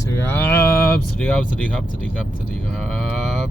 สวัสดีครับสวัสดีครับสวัสดีครับสวัสดีครับสวัสดีครับ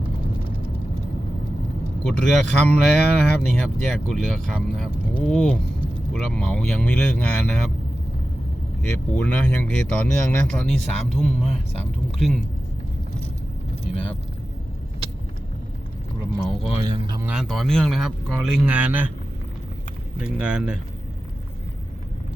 กุดเรือคำแล้วนะครับนี่ครับ แยกกุดเรือคำนะครับ โอ้ผู้รับเหมายังไม่เลิกงานนะครับเทปูนนะยังเทต่อเนื่องนะ ตอนนี้สามทุ่มมาสามทุ่มครึ่งนี่นะครับผู้รับเหมาก็ยังทำงานต่อเนื่องนะครับ ก็เร่งงานนะเร่งงานเลย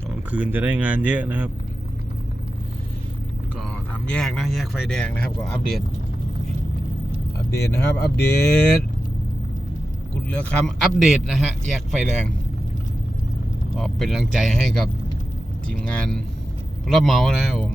ตอนคืนจะได้งานเยอะนะครับ ก็ทำแยกนะ แยกไฟแดงนะครับ ก็อัปเดต อัปเดตนะครับ อัปเดตกุดเรือคำอัปเดตนะฮะ แยกไฟแดง ก็เป็นกำลังใจให้กับทีมงานรับเมานะครับผม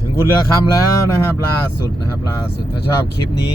ถึงกุดเรือคำแล้วนะครับ ล่าสุดนะครับ ล่าสุดถ้าชอบคลิปนี้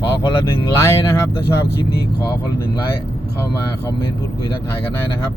ขอคนละหนึ่งไลค์นะครับ ถ้าชอบคลิปนี้ขอคนละหนึ่งไลค์เข้ามาคอมเมนต์พูดคุยทักทายกันได้นะครับ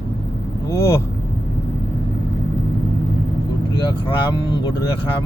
โอ้ รือคำกุดเรือคำ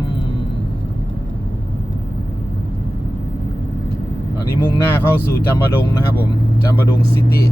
ตอนนี้มุ่งหน้าเข้าสู่จำปาดงนะครับผมจำปาดงซิตี้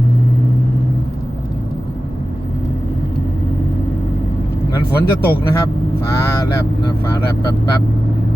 มันฝนจะตกนะครับ ฟ้าแลบนะฟ้าแลบแป๊บแป๊บ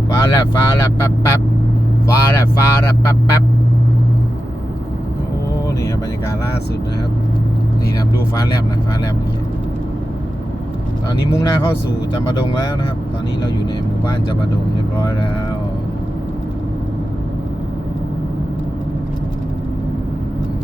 ฟ้าแลบฟ้าแลบแป๊บแป๊บฟ้าแลบฟ้าแลบแป๊บแป๊บโอ้ นี่ครับบรรยากาศล่าสุดนะครับ นี่นะครับดูฟ้าแลบนะฟ้าแลบเมื่ อกี้ตอนนี้มุ่งหน้าเข้าสู่จำปาดงแล้วนะครับ ตอนนี้เราอยู่ในหมู่บ้านจำปาดงเรียบร้อยแล้ว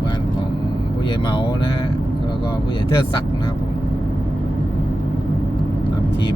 บ้านของผู้ใหญ่เมานะฮะแล้วก็ผู้ใหญ่เทิดศักดิ์นะครับผมนำทีม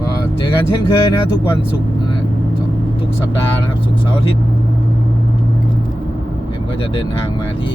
ก็เจอกันเช่นเคยนะทุกวันศุกร์ ทุกสัปดาห์นะครับศุกร์เสาร์อาทิตย์เอ็มก็จะเดินทางมาที่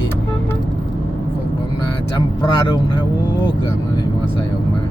โคกหนองนาจำปาดงนะโอ้เกือบเลยมอไซค์ออกมา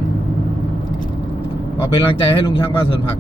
ก็เป็นกำลังใจให้ลุงช่างบ้านสวนผัก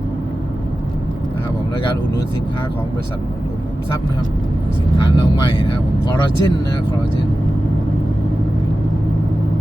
นะครับผมในการอุดหนุนสินค้าของบริษัทอุดมทรัพย์นะครับ สินค้าเราใหม่นะครับผมคอลลาเจนนะคอลลาเจน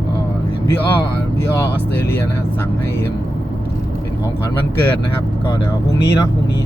ก็เห็นพี่อ้อพี่อ้อออสเตรเลียนะสั่งให้เอ็มเป็นของขวัญวันเกิดนะครับ ก็เดี๋ยวพรุ่งนี้เนาะพรุ่งนี้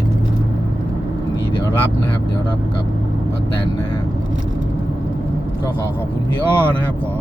นี้เดี๋ยวรับนะครับ เดี๋ยวรับกับป้าแตนนะฮะก็ขอขอบคุณพี่อ้อนะครับ ขอ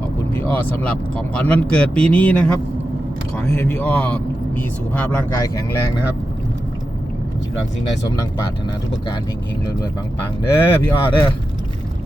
ขอบคุณพี่อ้อสำหรับของขวัญวันเกิดปีนี้นะครับ ขอให้พี่อ้อมีสุขภาพร่างกายแข็งแรงนะครับคิดหวังสิ่งใดสมดังปรารถนาทุกประการเฮงๆรวยๆปังๆเด้อพี่อ้อเด้อ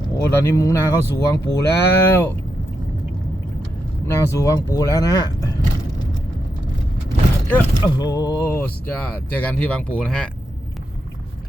โอ้ตอนนี้มุ่งหน้าเข้าสู่วังปูแล้วมุ่งหน้าสู่วังปูแล้วนะฮะโอ้โหสุดยอดเจอกันที่บางปูนะฮะ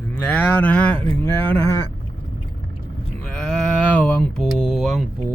ถึงแล้วนะฮะ ถึงแล้วนะฮะถึงแล้ววังปูวังปู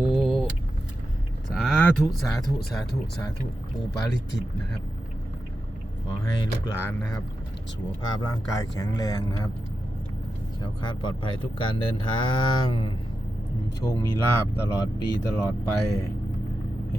สาธุสาธุสาธุสาธุปูปาริจิตนะครับ ขอให้ลูกหลานนะครับ สุขภาพร่างกายแข็งแรงนะครับแคล้วคลาดปลอดภัยทุกการเดินทางมีโชคมีลาบตลอดปีตลอดไป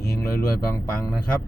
เฮงรวยๆปังๆนะครับ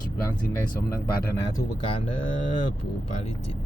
คิดหวังสิ่งใดสมดังปรารถนาทุกประการเด้อปู่ปาริจิต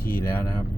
ที่แล้วนะครับ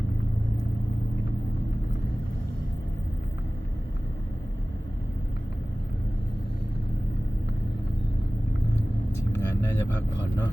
ทีมงานน่าจะพักผ่อนเนาะ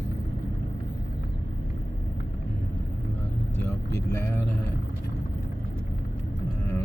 เดี๋ยวปิดแล้วนะฮะ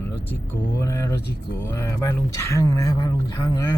โรจิโกนะโรจิโกนะบ้านลุงช่างนะบ้านลุงช่างนะ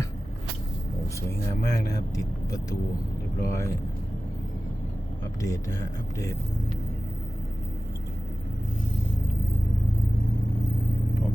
โอ้สวยงามมากนะครับ ติดประตูเรียบร้อย อัปเดตนะฮะ อัปเดต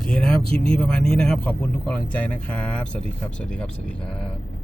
เคนะครับ คลิปนี้ประมาณนี้นะครับ ขอบคุณทุกกำลังใจนะครับ สวัสดีครับ สวัสดีครับ สวัสดีครับ